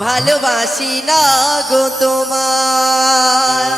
ভালোবাসি না গো তোমার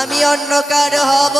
আমি অন্য কার হব।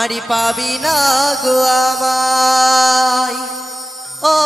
আরি পাবি না গো আমায়। ও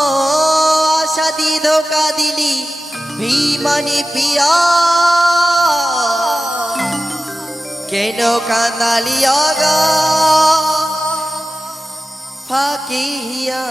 আশা দি ধোকা দিলি, ভীমানি পিয়া। কেন কান্দালি আগা? ফাকিয়া।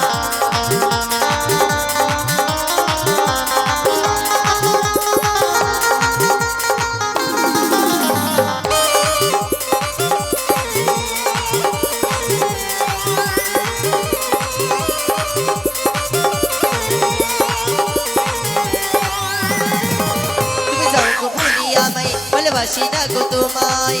ভালোবাসি গো তোমায়।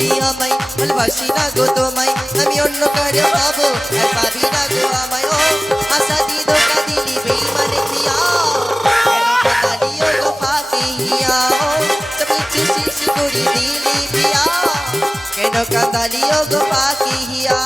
তুমি আমায়, ভালোবাসি না গো তোমায়। আমি অন্য কারে পাবো, আর পাবি না গো আমায়। ও, আশা দি ধোকা দিলি বেইমানে কেন কাঁদালিও গো ফাঁকি হিয়া ও সব কিছু শেষ করে দিলি পিয়া কেন কাঁদালিও গো ফাঁকি হিয়া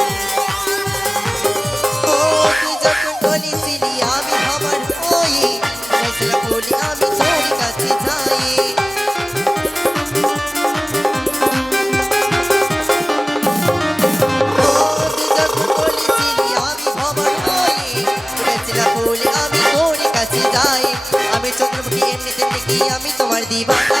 এমনি তেমনি কি আমি তোমার দিবানা।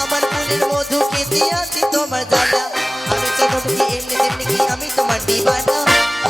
আমার ফুলের মধু খেতে আছি তোমার জ্বালা আমি চন্দ্রমুখী এমনি তেমনি কি আমি তোমার দিবানা।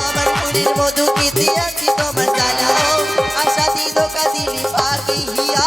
আমার ফুলের মধু খেতে আছি তোমার জ্বালা ও আশা দি ধোকা দিলি পাখি হিয়া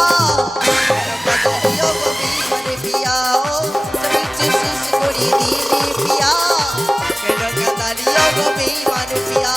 কাটালিও গবি মানে পিয়া ও তুমি শেষ করে দিলি পিয়া। কেন কাটালিও গবি মানে পিয়া।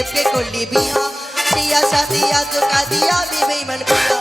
করে দেবকে করলি বিয়া সেই আশাতে আজ কাঁদি আমি বেইমান পিয়া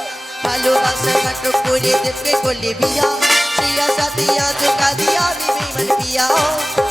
ভালোবাসা নাটক করে দেবকে করলি বিয়া সেই আশাতে আজ কাঁদি আমি বেইমান পিয়া ও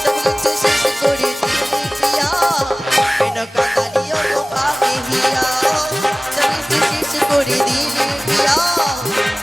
সব কিছু শেষ করে দিলি পিয়া কেন কাঁদালিও গো পাবে হিয়া ও সব কিছু শেষ করে দিলি পিয়া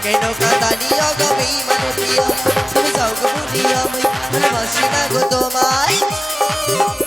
কেন কাঁদালিও গো বেইমান পিয়া তুমি যাও গো বলি আমি ভালোবাসি না গো তোমায় তুমি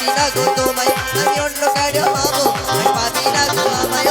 ভালোবাসি না গো তোমায় আমি অন্য কারও পাবো। আর পাবি না গো আমায়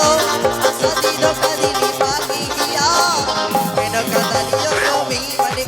দিল কাদিলি পাখি দিয়া। কেন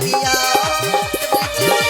পিয়া। তুমি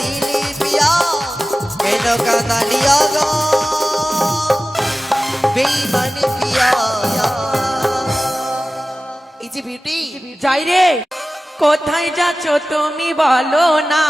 দিলি পিয়া। কেন যাই রে। কোথায় যাচ্ছ তুমি বলো না।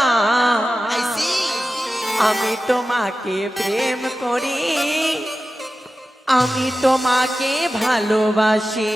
আমি তোমাকে প্রেম করি। আমি তোমাকে ভালোবাসি।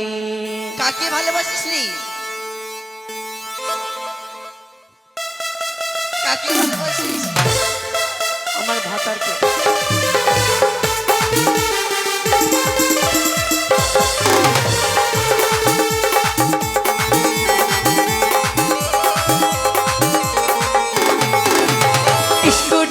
কাকে ভালোবাসিস কাকে আমার ভাতারকে।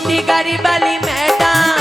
সত্যি গাড়ি বালি ম্যাডাম।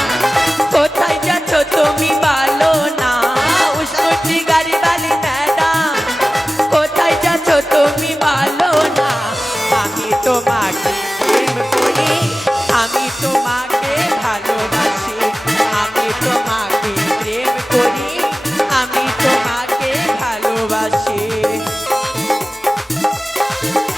কোথায় যাচ্ছ তুমি বালো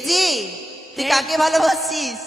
দিদি তুই হ্যাঁ। কাকে ভালোবাসিস?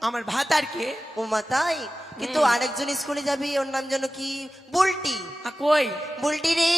আমার ভাতারকে। ও মাতাই কিন্তু হ্যাঁ। আরেকজন স্কুলে যাবি ওর নাম যেন কি? বুলটি। কই? বুলটি রে।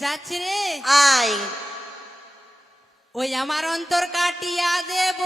যাচ্ছি রে। আই ওই আমার অন্তর কাটিয়া দেব।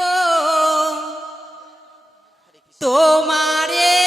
তোমারে